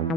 ఏం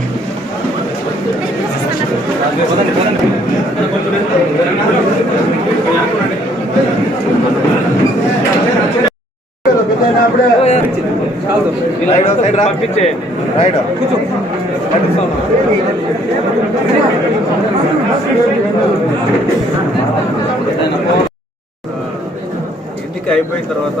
ఎన్నిక అయిపోయిన తర్వాత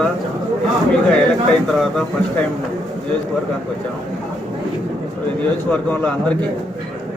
ఎంపీగా ఎలక్ట్ అయిన తర్వాత ఫస్ట్ టైం నియోజకవర్గానికి వచ్చాము సో ఈ నియోజకవర్గంలో అందరికీ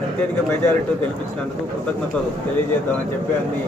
అత్యధిక మెజారిటీ గెలిపించినందుకు కృతజ్ఞతలు తెలియజేద్దామని చెప్పి అన్ని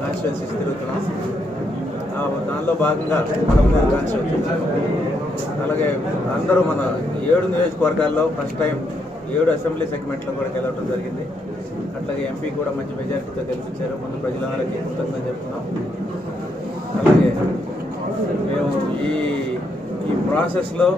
కాన్స్టిట్యున్సీస్ తిరుగుతున్నాం. దానిలో భాగంగా మనం అలాగే అందరూ మన ఏడు నియోజకవర్గాల్లో ఫస్ట్ టైం ఏడు అసెంబ్లీ సెగ్మెంట్లో కూడా గెలవడం జరిగింది. అట్లాగే ఎంపీ కూడా మంచి మెజారిటీతో గెలిపించారు. మన ప్రజలందరికీ కృతజ్ఞత చెప్తున్నాం. అలాగే మేము ఈ ఈ ప్రాసెస్లో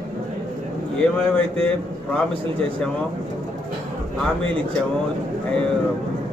ఏమేమైతే ప్రామిసులు చేశామో హామీలు ఇచ్చామో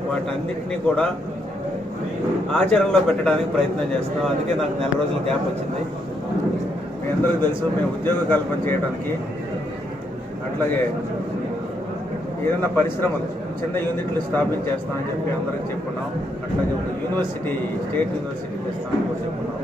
వాటన్నిటినీ కూడా ఆచరణలో పెట్టడానికి ప్రయత్నం చేస్తున్నాం అందుకే నాకు నెల రోజుల గ్యాప్ వచ్చింది. మీ అందరికీ తెలుసు మేము ఉద్యోగ కల్పన చేయడానికి అట్లాగే ఏదైనా పరిశ్రమలు చిన్న యూనిట్లు స్థాపించేస్తామని చెప్పి అందరికి చెప్పుకున్నాం. అట్లాగే ఒక యూనివర్సిటీ స్టేట్ యూనివర్సిటీ తెస్తామని కూడా చెప్పున్నాం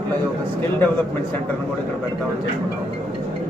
అట్లాగే ఒక స్కిల్ డెవలప్మెంట్ సెంటర్ని కూడా ఇక్కడ పెడతామని చెప్పున్నాం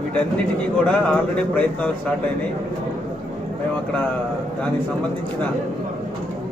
వీటన్నిటికీ కూడా ఆల్రెడీ ప్రయత్నాలు స్టార్ట్ అయినాయి. మేము అక్కడ దానికి సంబంధించిన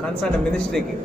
కన్సర్న్ మినిస్ట్రీకి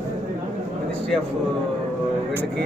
మినిస్ట్రీ ఆఫ్ వీళ్ళకి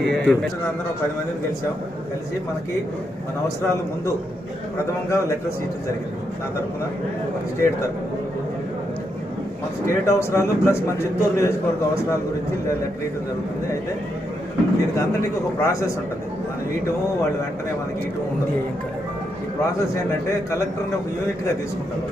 అందరం పది మందిని కలిసాం కలిసి మనకి మన అవసరాలు ముందు ప్రథమంగా లెటర్స్ ఇచ్చడం జరిగింది నా తరఫున స్టేట్ తరఫున మన స్టేట్ అవసరాలు ప్లస్ మన చిత్తూరు నియోజకవర్గ అవసరాల గురించి లెటర్ ఇవ్వడం జరుగుతుంది. అయితే దీనికి అందరికీ ఒక ప్రాసెస్ ఉంటుంది. మనం ఇయటము వాళ్ళు వెంటనే మనకి ఉండదు ఈ ప్రాసెస్ ఏంటంటే కలెక్టర్ని ఒక యూనిట్గా తీసుకుంటారు.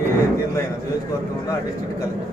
ఏ దీనిలో అయినా నియోజకవర్గంలో ఆ డిస్ట్రిక్ట్ కలెక్టర్.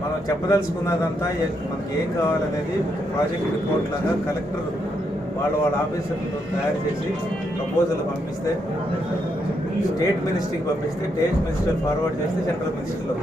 మనం చెప్పదలుచుకున్నదంతా ఏ- మనకి ఏం కావాలనేది ఒక ప్రాజెక్ట్ రిపోర్ట్ లాగా కలెక్టర్ వాళ్ళ వాళ్ళ ఆఫీసర్లతో తయారు చేసి ప్రపోజల్ పంపిస్తే స్టేట్ మినిస్ట్రీకి పంపిస్తే స్టేట్ మినిస్టర్ ఫార్వర్డ్ చేస్తే సెంట్రల్ మినిస్ట్రీలో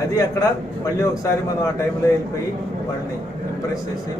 అది అక్కడ మళ్ళీ ఒకసారి మనం ఆ టైంలో వెళ్ళిపోయి వాళ్ళని ఇంప్రెస్ చేసి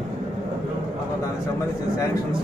మనం దానికి సంబంధించిన శాంక్షన్స్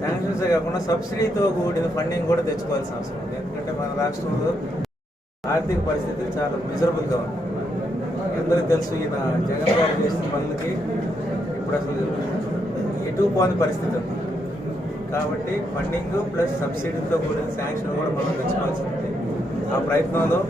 శాంక్షన్సే కాకుండా సబ్సిడీతో కూడిన ఫండింగ్ కూడా తెచ్చుకోవాల్సిన అవసరం ఉంది. ఎందుకంటే మన రాష్ట్రంలో ఆర్థిక పరిస్థితి చాలా మిజరబుల్గా ఉంది అందరికీ తెలుసు ఈయన జగన్ గారు చేసిన పనులకి ఇప్పుడు అసలు ఎటు పోని పరిస్థితి కాబట్టి ఫండింగ్ ప్లస్ సబ్సిడీతో కూడిన శాంక్షన్ కూడా మనం తెచ్చుకోవాల్సి ఉంది ఆ ప్రయత్నంలో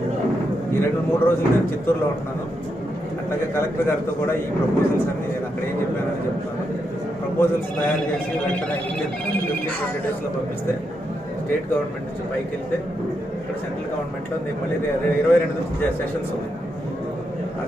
ఈ రెండు మూడు రోజులు నేను చిత్తూరులో ఉంటున్నాను. అట్లాగే కలెక్టర్ గారితో కూడా ఈ ప్రపోజల్స్ అన్ని నేను అక్కడ ఏం చెప్పానని చెప్తున్నాను. ప్రపోజల్స్ తయారు చేసి వెంటనే ఫిఫ్టీ ట్వంటీ డేస్లో పంపిస్తే స్టేట్ గవర్నమెంట్ నుంచి పైకి వెళ్తే ఇక్కడ సెంట్రల్ గవర్నమెంట్లో మళ్ళీ ఇరవై రెండు నుంచి సెషన్స్ ఉన్నాయి.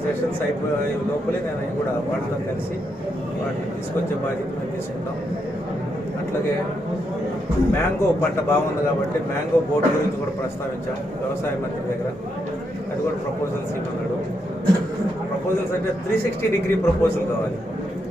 సెషన్స్ అయిపోయే లోపలే నేను కూడా వాళ్ళతో కలిసి వాటిని తీసుకొచ్చే బాధ్యత మేము తీసుకుంటాం. అట్లాగే మ్యాంగో పంట బాగుంది కాబట్టి మ్యాంగో బోర్డు గురించి కూడా ప్రస్తావించాం వ్యవసాయ మంత్రి దగ్గర. అది కూడా ప్రపోజల్స్ ఇవ్వన్నాడు ప్రపోజల్స్ అంటే త్రీ సిక్స్టీ డిగ్రీ ప్రపోజల్ కావాలి.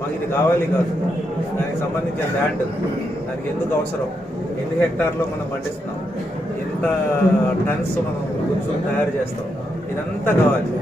మాకు ఇది కావాలి కాదు. దానికి సంబంధించిన ల్యాండ్ దానికి ఎందుకు అవసరం? ఎన్ని హెక్టార్లో మనం పండిస్తున్నాం? ఎంత టన్స్ మనం గుడ్స్ తయారు చేస్తాం? ఇదంతా కావాలి.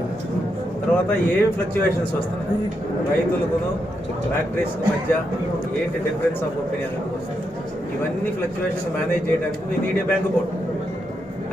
తర్వాత ఏమి ఫ్లక్చువేషన్స్ వస్తున్నాయి? రైతులకును ఫ్యాక్టరీస్ మధ్య ఏంటి డిఫరెన్స్ ఆఫ్ ఒపీనియన్ వస్తుంది. ఇవన్నీ ఫ్లక్చువేషన్ మేనేజ్ చేయడానికి మీ నీడే బ్యాంక్ బోర్డు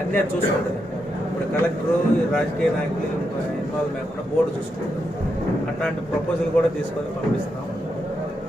అన్నీ అది చూసుకుంటుంది. ఇప్పుడు కలెక్టరు రాజకీయ నాయకులు ఇన్వాల్వ్ లేకుండా బోర్డు చూసుకుంటారు అట్లాంటి ప్రపోజల్ కూడా తీసుకొని పంపిస్తున్నాం.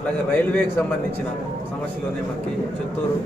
అలాగే రైల్వేకి సంబంధించిన సమస్యలోనే మనకి చిత్తూరు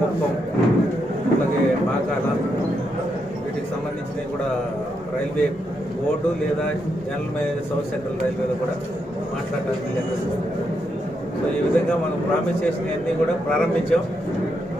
కుప్పం అలాగే బాకాల వీటికి సంబంధించినవి కూడా రైల్వే బోర్డు లేదా జనరల్ మేనేజర్ సౌత్ సెంట్రల్ రైల్వేలో కూడా మాట్లాడడానికి సో ఈ విధంగా మనం ప్రామిస్ చేసినవన్నీ కూడా ప్రారంభించాం.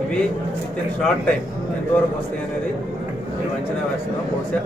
ఇవి విత్ ఇన్ షార్ట్ టైం ఎంతవరకు వస్తాయి అనేది మేము అంచనా వేస్తున్నాం. బహుశా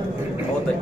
అవుతాయి.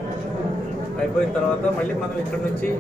అయిపోయిన తర్వాత మళ్ళీ మనం ఇక్కడ నుంచి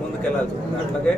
ముందుకెళ్ళాల్సి అట్లాగే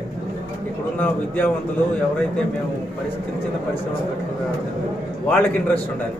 ఇక్కడున్న విద్యావంతులు ఎవరైతే మేము పరిస్థితి చిన్న చిన్న పరిశ్రమలు పెట్టుకున్నారో వాళ్ళకి ఇంట్రెస్ట్ ఉండాలి.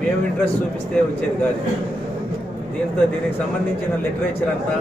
మేము ఇంట్రెస్ట్ చూపిస్తే వచ్చేది కాదు. దీంతో దీనికి సంబంధించిన లిటరేచర్ అంతా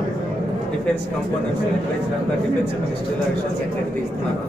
డిఫెన్స్ కంపోనెంట్స్ లిటరేచర్ అంతా డిఫెన్స్ మినిస్ట్రీల విషయం సెక్రటరీ ఇస్తున్నాను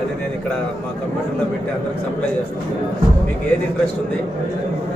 అది నేను ఇక్కడ మా కంప్యూటర్లో పెట్టి అందరికి సప్లై చేస్తాను మీకు ఏది ఇంట్రెస్ట్ ఉంది?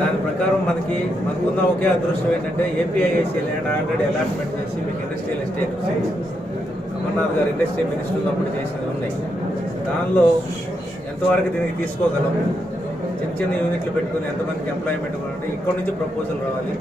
దాని ప్రకారం మనకి మనకున్న ఒకే అదృష్టం ఏంటంటే ఏపీఐఏసీ ల్యాండ్ ఆల్రెడీ అలాట్మెంట్ చేసి మీకు ఇండస్ట్రియల్ ఎస్టేట్ అమర్నాథ్ గారు ఇండస్ట్రీ మినిస్టర్ ఉన్నప్పుడు చేసినవి ఉన్నాయి. దానిలో ఎంతవరకు దీనికి తీసుకోగలం? చిన్న చిన్న యూనిట్లు పెట్టుకుని ఎంతమందికి ఎంప్లాయ్మెంట్ ఇవ్వాలంటే ఇక్కడ నుంచి ప్రపోజల్ రావాలి.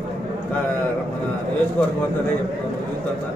మన నియోజకవర్గం అంతా చెప్తున్నాను యూత్ అంతా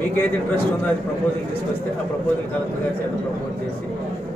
మీకు ఏది ఇంట్రెస్ట్ ఉందో అది ప్రపోజల్ తీసుకొస్తే ఆ ప్రపోజల్ కలెక్టర్ గారి చేత ప్రపోజ్ చేసి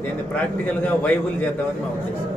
దీన్ని ప్రాక్టికల్గా వైబుల్ చేద్దామని మా ఉద్దేశం.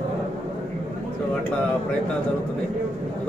సో అట్లా ప్రయత్నాలు జరుగుతున్నాయి.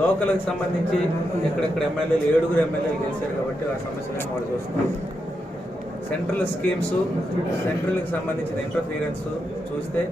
లోకల్కి సంబంధించి ఎక్కడెక్కడ ఎమ్మెల్యేలు ఏడుగురు ఎమ్మెల్యేలు గెలిచారు కాబట్టి ఆ సమస్యలను వాళ్ళు చూస్తున్నారు సెంట్రల్ స్కీమ్స్ సెంట్రల్కి సంబంధించిన ఇంటర్ఫీరెన్స్ చూస్తే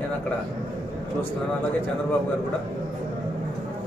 నేను అక్కడ చూస్తున్నాను అలాగే చంద్రబాబు గారు కూడా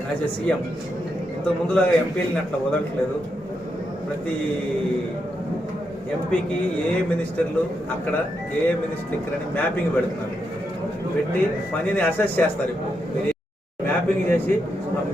యాజ్ ఎ సీఎం. ఇంతకు ముందులాగా ఎంపీలని అట్లా వదలట్లేదు. ప్రతి ఎంపీకి ఏ మినిస్టర్లు అక్కడ ఏ మినిస్టర్ ఇక్కడ అని మ్యాపింగ్ పెడుతున్నారు. పెట్టి పనిని అసెస్ చేస్తారు ఇప్పుడు. మీరు మ్యాపింగ్ చేసి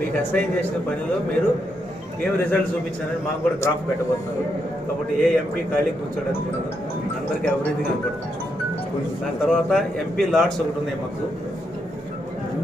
మీకు అసైన్ చేసిన పనిలో మీరు ఏం రిజల్ట్ చూపించారని మాకు కూడా గ్రాఫ్ పెట్టబోతున్నారు. కాబట్టి ఏ ఎంపీ ఖాళీ కూర్చోడానికి ఉండదు అందరికీ అభివృద్ధి కనపడుతుంది. దాని తర్వాత ఎంపీ లాట్స్ ఒకటి ఉన్నాయి మాకు.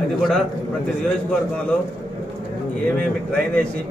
అది కూడా ప్రతి నియోజకవర్గంలో ఏమేమి డ్రైనేజీ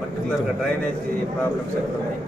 పర్టికులర్గా డ్రైనేజీ ప్రాబ్లమ్స్ ఎట్లున్నాయి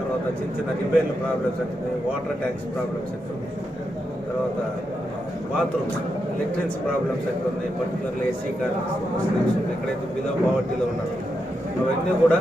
తర్వాత చిన్న చిన్న రిపేర్ల ప్రాబ్లమ్స్ ఎట్లున్నాయి వాటర్ ట్యాంక్స్ ప్రాబ్లమ్స్ ఎట్లున్నాయి ఉన్నాయి? తర్వాత బాత్రూమ్స్ ఎలక్ట్రిన్స్ ప్రాబ్లమ్స్ ఎట్లున్నాయి ఉన్నాయి? పర్టికులర్లీ ఏసీ కాలనీస్ ఎక్కడైతే బిలో పావర్టీలో ఉన్నారో అవన్నీ కూడా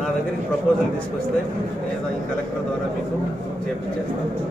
నా దగ్గరికి ప్రపోజల్ తీసుకొస్తే నేను ఈ కలెక్టర్ ద్వారా మీకు చేపించేస్తాను.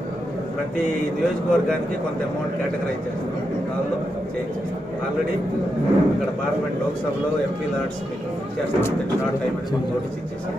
ప్రతి నియోజకవర్గానికి కొంత అమౌంట్ కేటగరైజ్ చేస్తాం ఆల్రెడీ ఇక్కడ పార్లమెంట్ లోక్సభలో ఎంపీ లాడ్స్ మీకు ఇచ్చేస్తాం షార్ట్ టైం అని మాకు నోటీస్ ఇచ్చేసి.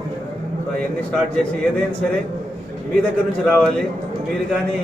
సో అవన్నీ స్టార్ట్ చేసి ఏదైనా సరే మీ దగ్గర నుంచి రావాలి. మీరు కానీ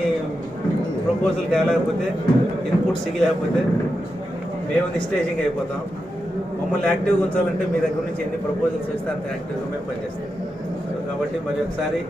ప్రపోజల్ తేలేకపోతే ఇన్పుట్స్ ఇగలేకపోతే మేము నిస్టేజింగ్ అయిపోతాం. మమ్మల్ని యాక్టివ్గా ఉంచాలంటే మీ దగ్గర నుంచి ఎన్ని ప్రపోజల్స్ వస్తే అంత యాక్టివ్గా మేము పనిచేస్తాం. సో కాబట్టి మరి ఒకసారి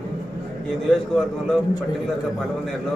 ఈ నియోజకవర్గంలో పర్టికులర్గా పలవనేరులో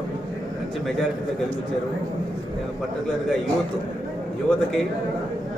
మంచి మెజారిటీతో గెలిపించారు. నేను పర్టికులర్గా యూత్ యువతకి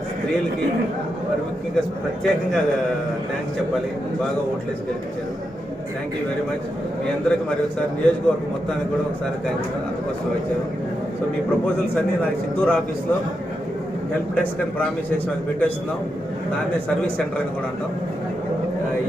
స్త్రీలకి మరి ముఖ్యంగా ప్రత్యేకంగా థ్యాంక్స్ చెప్పాలి. బాగా ఓట్లేసి గెలిపించారు. థ్యాంక్ యూ వెరీ మచ్ మీ అందరికి మరి ఒకసారి నియోజకవర్గం మొత్తానికి కూడా ఒకసారి థ్యాంక్స్ అందుకోసం వచ్చారు. సో మీ ప్రపోజల్స్ అన్నీ నాకు చిత్తూరు ఆఫీస్లో హెల్ప్ డెస్క్ అని ప్రామిస్ చేసి అది పెట్టేస్తున్నాం. దాన్నే సర్వీస్ సెంటర్ అని కూడా అంటాం.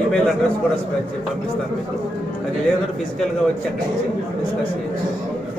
ఈమెయిల్ అడ్రస్ కూడా పంపిస్తాను మీకు. అది లేదంటే ఫిజికల్గా వచ్చి అక్కడి నుంచి డిస్కస్ చేయొచ్చు.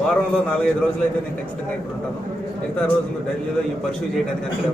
వారంలో నాలుగైదు రోజులు అయితే నేను ఖచ్చితంగా ఇక్కడ ఉంటాను. మిగతా రోజులు ఢిల్లీలో ఈ పర్సూ చేయడానికి అక్కడ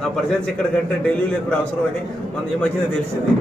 నా ప్రజెన్స్ ఎక్కడికంటే ఢిల్లీలో ఇక్కడ అవసరం అని మన ఈ మధ్యన తెలిసింది.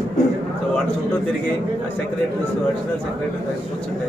సో వాళ్ళ చుట్టూ తిరిగి ఆ సెక్రటరీస్ అడిషనల్ సెక్రటరీస్ దగ్గర కూర్చుంటే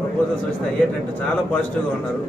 ప్రపోజల్స్ వస్తే అయ్యేటట్టు చాలా పాజిటివ్గా ఉన్నారు.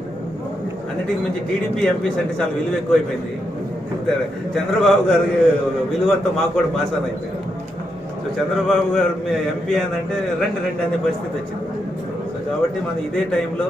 అన్నిటికి మించి టీడీపీ ఎంపీస్ అంటే చాలా విలువ ఎక్కువైపోయింది. చంద్రబాబు గారి విలువంతా మాకు కూడా పాసాన్ అయిపోయింది. సో చంద్రబాబు గారు ఎంపీ అని అంటే రెండు రండి అనే పరిస్థితి వచ్చింది. సో కాబట్టి మనం ఇదే టైంలో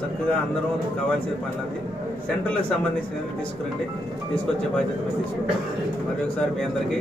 చక్కగా అందరం కావాల్సిన పనులన్నీ సెంట్రల్కి సంబంధించినవి తీసుకురండి. తీసుకొచ్చే బాధ్యత మేము తీసుకుంటాం. మరి ఒకసారి మీ అందరికీ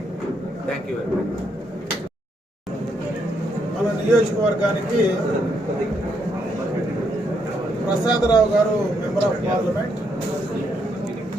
థ్యాంక్ యూ వెరీ మచ్ మన నియోజకవర్గానికి ప్రసాదరావు గారు మెంబర్ ఆఫ్ పార్లమెంట్.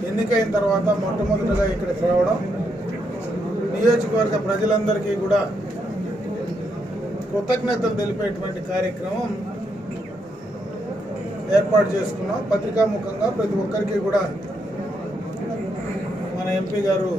ఎన్నికైన తర్వాత మొట్టమొదటిగా ఇక్కడికి రావడం. నియోజకవర్గ ప్రజలందరికీ కూడా కృతజ్ఞతలు తెలిపేటువంటి కార్యక్రమం. ఏర్పాటు చేసుకున్నాం. పత్రికాముఖంగా ప్రతి ఒక్కరికి కూడా మన ఎంపీ గారు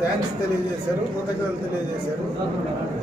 థ్యాంక్స్ తెలియజేశారు కృతజ్ఞతలు తెలియజేశారు.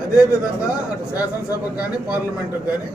అదేవిధంగా అటు శాసనసభకు కానీ పార్లమెంటుకు కానీ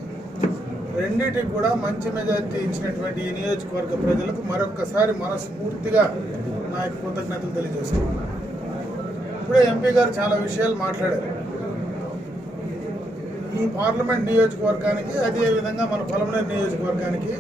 రెండింటికి కూడా మంచి మెజారిటీ ఇచ్చినటువంటి ఈ నియోజకవర్గ ప్రజలకు మరొక్కసారి మనస్ఫూర్తిగా నా యొక్క కృతజ్ఞతలు తెలియజేస్తున్నాను. ఇప్పుడే ఎంపీ గారు చాలా విషయాలు మాట్లాడారు. ఈ పార్లమెంట్ నియోజకవర్గానికి అదేవిధంగా మన పలమనేరు నియోజకవర్గానికి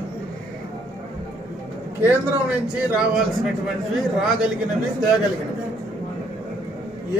కేంద్రం నుంచి రావాల్సినటువంటివి రాగలిగినవి తేగలిగినవి.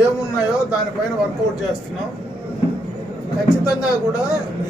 ఏమున్నాయో దానిపైన వర్కౌట్ చేస్తున్నాం. ఖచ్చితంగా కూడా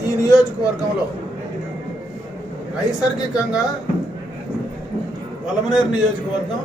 ఈ నియోజకవర్గంలో నైసర్గికంగా వలమనేరు నియోజకవర్గం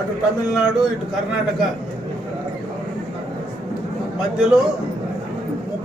అటు తమిళనాడు ఇటు కర్ణాటక మధ్యలో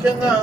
ముఖ్యంగా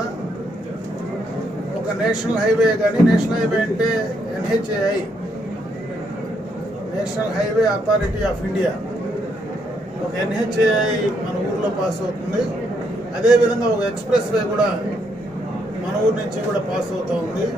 ఒక నేషనల్ హైవే కానీ నేషనల్ హైవే అంటే NHAI national highway authority of India. ఒక ఎన్హెచ్ఏఐ మన ఊర్లో పాస్ అవుతుంది. అదేవిధంగా ఒక ఎక్స్ప్రెస్ వే కూడా మన ఊరు నుంచి కూడా పాస్ అవుతూ ఉంది.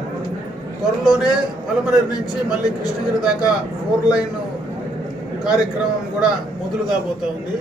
త్వరలోనే పలమనేరు నుంచి మళ్ళీ కృష్ణగిరి దాకా ఫోర్ లైన్ కార్యక్రమం కూడా మొదలు కాబోతూ ఉంది.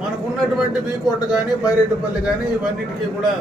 మనకున్నటువంటి బీకోట కానీ బైరెడ్డిపల్లి కానీ ఇవన్నిటికీ కూడా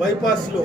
బైపాస్లు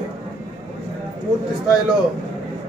పూర్తి స్థాయిలో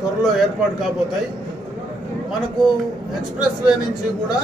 త్వరలో ఏర్పాటు కాబోతాయి. మనకు ఎక్స్ప్రెస్ వే నుంచి కూడా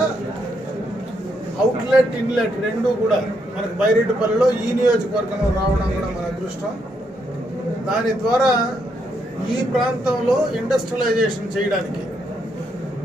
అవుట్లెట్ ఇన్లెట్ రెండు కూడా మనకు బైరెడ్డిపల్లిలో ఈ నియోజకవర్గంలో రావడం కూడా మన అదృష్టం. దాని ద్వారా ఈ ప్రాంతంలో ఇండస్ట్రియలైజేషన్ చేయడానికి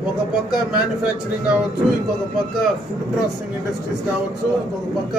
ఒక పక్క మ్యానుఫ్యాక్చరింగ్ కావచ్చు ఇంకొక పక్క ఫుడ్ ప్రాసెసింగ్ ఇండస్ట్రీస్ కావచ్చు ఇంకొక పక్క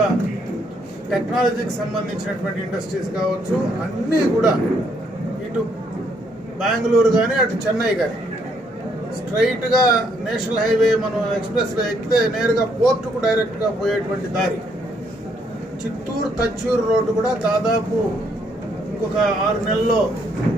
టెక్నాలజీకి సంబంధించినటువంటి ఇండస్ట్రీస్ కావచ్చు అన్నీ కూడా ఇటు బెంగళూరు కానీ అటు చెన్నై కానీ స్ట్రైట్గా నేషనల్ హైవే మనం ఎక్స్ప్రెస్ ఎక్కితే నేరుగా పోర్టుకు డైరెక్ట్గా పోయేటువంటి దారి. చిత్తూరు తచ్చూరు రోడ్డు కూడా దాదాపు ఇంకొక ఆరు నెలల్లో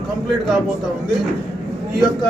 కంప్లీట్ కాబోతూ ఉంది. ఈ యొక్క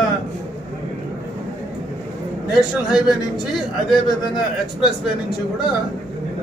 నేషనల్ హైవే నుంచి అదే విధంగా ఎక్స్ప్రెస్ వే నుంచి కూడా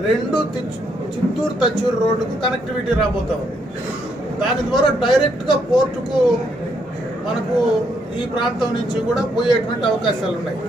రెండు చిత్తూరు తచ్చూరు రోడ్డుకు కనెక్టివిటీ రాబోతా ఉంది. దాని ద్వారా డైరెక్ట్గా పోర్టుకు మనకు ఈ ప్రాంతం నుంచి కూడా పోయేటువంటి అవకాశాలు ఉన్నాయి.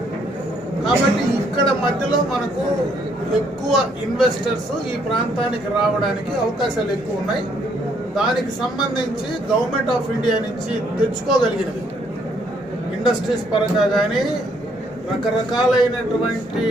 కాబట్టి ఇక్కడ మధ్యలో మనకు ఎక్కువ ఇన్వెస్టర్స్ ఈ ప్రాంతానికి రావడానికి అవకాశాలు ఎక్కువ ఉన్నాయి. దానికి సంబంధించి గవర్నమెంట్ ఆఫ్ ఇండియా నుంచి తెచ్చుకోగలిగినవి. ఇండస్ట్రీస్ పరంగా కానీ రకరకాలైనటువంటి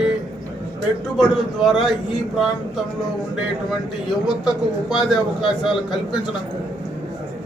పెట్టుబడుల ద్వారా ఈ ప్రాంతంలో ఉండేటువంటి యువతకు ఉపాధి అవకాశాలు కల్పించడం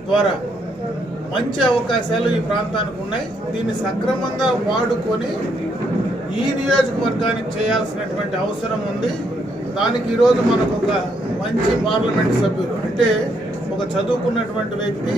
ద్వారా మంచి అవకాశాలు ఈ ప్రాంతానికి ఉన్నాయి. దీన్ని సక్రమంగా వాడుకొని ఈ నియోజకవర్గానికి చేయాల్సినటువంటి అవసరం ఉంది. దానికి ఈరోజు మనకు ఒక మంచి పార్లమెంట్ సభ్యులు అంటే ఒక చదువుకున్నటువంటి వ్యక్తి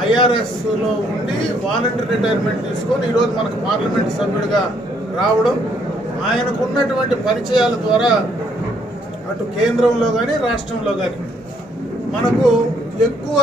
ఐఆర్ఎస్లో ఉండి వాలంటీర్ రిటైర్మెంట్ తీసుకొని ఈరోజు మనకు పార్లమెంట్ సభ్యుడిగా రావడం ఆయనకున్నటువంటి పరిచయాల ద్వారా అటు కేంద్రంలో కానీ రాష్ట్రంలో కానీ మనకు ఎక్కువ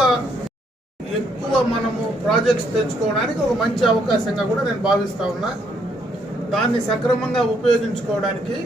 ఎక్కువ మనము ప్రాజెక్ట్స్ తెచ్చుకోవడానికి ఒక మంచి అవకాశంగా కూడా నేను భావిస్తూ ఉన్నా. దాన్ని సక్రమంగా ఉపయోగించుకోవడానికి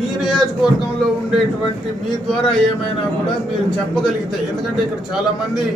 ఈ నియోజకవర్గంలో ఉండేటువంటి మీ ద్వారా ఏమైనా కూడా మీరు చెప్పగలిగితే ఎందుకంటే ఇక్కడ చాలామంది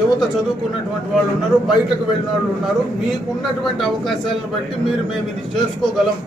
యువత చదువుకున్నటువంటి వాళ్ళు ఉన్నారు బయటకు వెళ్ళిన వాళ్ళు ఉన్నారు. మీకున్నటువంటి అవకాశాలను బట్టి మీరు మేము ఇది చేసుకోగలం.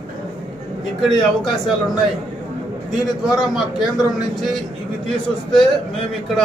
ఇక్కడ ఈ అవకాశాలు ఉన్నాయి. దీని ద్వారా మా కేంద్రం నుంచి ఇవి తీసుకొస్తే మేము ఇక్కడ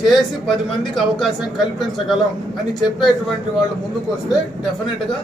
చేసి పది మందికి అవకాశం కల్పించగలం అని చెప్పేటువంటి వాళ్ళు ముందుకు వస్తే డెఫినెట్గా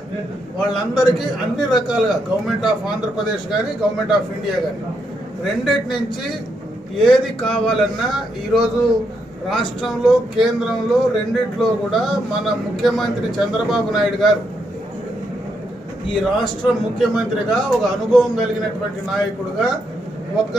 వాళ్ళందరికీ అన్ని రకాలుగా గవర్నమెంట్ ఆఫ్ ఆంధ్రప్రదేశ్ కానీ గవర్నమెంట్ ఆఫ్ ఇండియా కానీ రెండిటి నుంచి ఏది కావాలన్నా ఈరోజు రాష్ట్రంలో కేంద్రంలో రెండిట్లో కూడా మన ముఖ్యమంత్రి చంద్రబాబు నాయుడు గారు ఈ రాష్ట్ర ముఖ్యమంత్రిగా ఒక అనుభవం కలిగినటువంటి నాయకుడుగా ఒక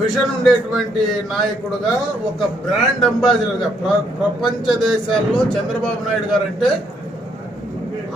విజన్ ఉండేటువంటి నాయకుడుగా ఒక బ్రాండ్ అంబాసిడర్గా ప్ర ప్రపంచ దేశాల్లో చంద్రబాబు నాయుడు గారు అంటే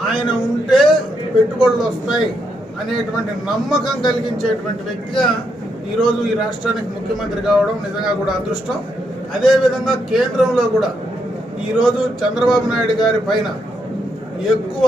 ఆయన ఉంటే పెట్టుబడులు వస్తాయి అనేటువంటి నమ్మకం కలిగించేటువంటి వ్యక్తిగా ఈరోజు ఈ రాష్ట్రానికి ముఖ్యమంత్రి కావడం నిజంగా కూడా అదృష్టం. అదేవిధంగా కేంద్రంలో కూడా ఈరోజు చంద్రబాబు నాయుడు గారి పైన ఎక్కువ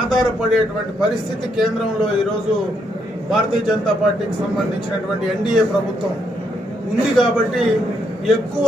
ఆధారపడేటువంటి పరిస్థితి కేంద్రంలో ఈరోజు భారతీయ జనతా పార్టీకి సంబంధించినటువంటి ఎన్డీఏ ప్రభుత్వం ఉంది కాబట్టి ఎక్కువ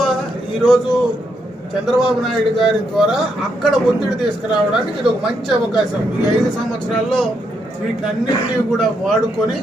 ఈరోజు చంద్రబాబు నాయుడు గారి ద్వారా అక్కడ ఒత్తిడి తీసుకురావడానికి ఇది ఒక మంచి అవకాశం. ఈ ఐదు సంవత్సరాల్లో వీటన్నింటినీ కూడా వాడుకొని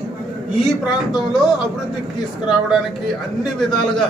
ఈ ప్రాంతంలో అభివృద్ధికి తీసుకురావడానికి అన్ని విధాలుగా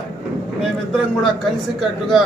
మేమిద్దరం కూడా కలిసికట్టుగా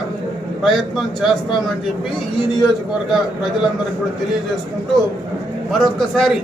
ప్రయత్నం చేస్తామని చెప్పి ఈ నియోజకవర్గ ప్రజలందరికీ కూడా తెలియజేసుకుంటూ మరొక్కసారి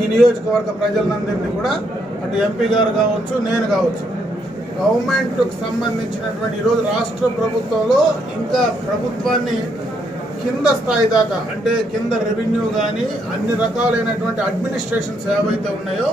ఈ నియోజకవర్గ ప్రజలందరినీ కూడా అటు ఎంపీ గారు కావచ్చు నేను కావచ్చు గవర్నమెంట్కు సంబంధించినటువంటి ఈరోజు రాష్ట్ర ప్రభుత్వంలో ఇంకా ప్రభుత్వాన్ని కింద స్థాయి దాకా అంటే కింద రెవెన్యూ కానీ అన్ని రకాలైనటువంటి అడ్మినిస్ట్రేషన్స్ ఏవైతే ఉన్నాయో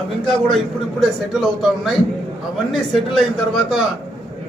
అవి ఇంకా కూడా ఇప్పుడిప్పుడే సెటిల్ అవుతూ ఉన్నాయి. అవన్నీ సెటిల్ అయిన తర్వాత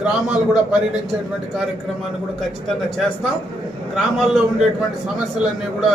గ్రామాలు కూడా పర్యటించేటువంటి కార్యక్రమాన్ని కూడా ఖచ్చితంగా చేస్తాం. గ్రామాల్లో ఉండేటువంటి సమస్యలన్నీ కూడా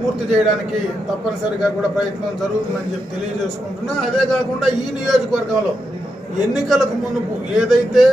పూర్తి చేయడానికి తప్పనిసరిగా కూడా ప్రయత్నం జరుగుతుందని చెప్పి తెలియజేసుకుంటున్నా. అదే కాకుండా ఈ నియోజకవర్గంలో ఎన్నికలకు మునుపు ఏదైతే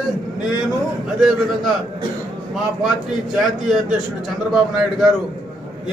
నేను అదేవిధంగా మా పార్టీ జాతీయ అధ్యక్షుడు చంద్రబాబు నాయుడు గారు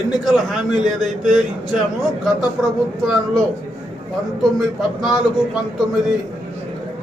ఎన్నికల హామీలు ఏదైతే ఇచ్చామో గత ప్రభుత్వంలో పంతొమ్మిది పద్నాలుగు పంతొమ్మిది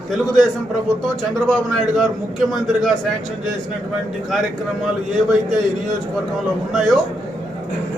తెలుగుదేశం ప్రభుత్వం చంద్రబాబు నాయుడు గారు ముఖ్యమంత్రిగా శాంక్షన్ చేసినటువంటి కార్యక్రమాలు ఏవైతే ఈ నియోజకవర్గంలో ఉన్నాయో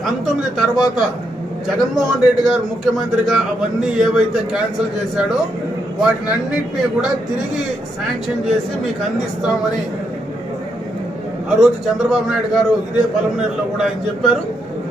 పంతొమ్మిది తర్వాత జగన్మోహన్ రెడ్డి గారు ముఖ్యమంత్రిగా అవన్నీ ఏవైతే క్యాన్సిల్ చేశాడో వాటిని అన్నింటినీ కూడా తిరిగి శాంక్షన్ చేసి మీకు అందిస్తామని ఆ రోజు చంద్రబాబు నాయుడు గారు ఇదే పలమనేరులో కూడా ఆయన చెప్పారు.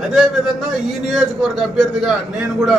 అదే విధంగా ఈ నియోజకవర్గ అభ్యర్థిగా నేను కూడా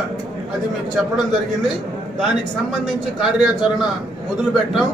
అది మీకు చెప్పడం జరిగింది. దానికి సంబంధించి కార్యాచరణ మొదలుపెట్టాం.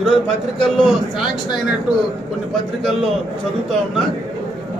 ఈరోజు పత్రికల్లో శాంక్షన్ అయినట్టు కొన్ని పత్రికల్లో చదువుతా ఉన్నా.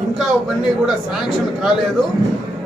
ఇంకా అవన్నీ కూడా శాంక్షన్ కాలేదు.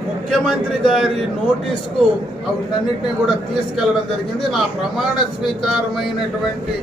ముఖ్యమంత్రి గారి నోటీస్కు వాటన్నిటిని కూడా తీసుకెళ్ళడం జరిగింది. నా ప్రమాణ స్వీకారమైనటువంటి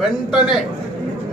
వెంటనే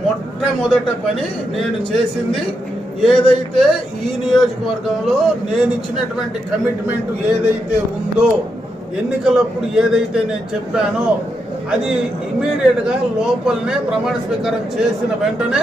మొట్టమొదట పని నేను చేసింది. ఏదైతే ఈ నియోజకవర్గంలో నేను ఇచ్చినటువంటి కమిట్మెంట్ ఏదైతే ఉందో ఎన్నికలప్పుడు ఏదైతే నేను చెప్పానో అది ఇమీడియట్గా లోపలనే ప్రమాణ స్వీకారం చేసిన వెంటనే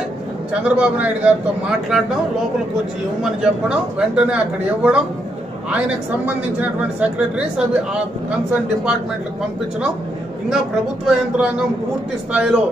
చంద్రబాబు నాయుడు గారితో మాట్లాడడం లోపలికి వచ్చి ఇవ్వమని చెప్పడం వెంటనే అక్కడ ఇవ్వడం ఆయనకు సంబంధించినటువంటి సెక్రటరీస్ అవి ఆ కన్సర్న్ డిపార్ట్మెంట్లకు పంపించడం ఇంకా ప్రభుత్వ యంత్రాంగం పూర్తి స్థాయిలో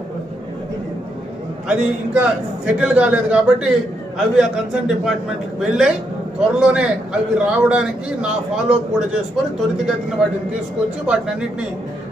అది ఇంకా సెటిల్ కాలేదు కాబట్టి అవి ఆ కన్సర్న్ డిపార్ట్మెంట్కి వెళ్ళాయి. త్వరలోనే అవి రావడానికి నా ఫాలో కూడా చేసుకొని త్వరితగతిన వాటిని తీసుకొచ్చి వాటిని అన్నింటినీ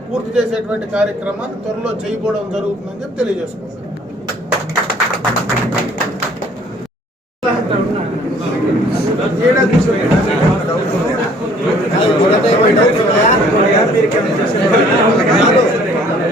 పూర్తి చేసేటువంటి కార్యక్రమాన్ని త్వరలో చేయబోవడం జరుగుతుందని చెప్పి తెలియజేసుకుంటాను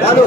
అందరూ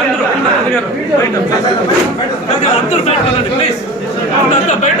అందరూ. బయట ప్లీజ్. అంతా బయట.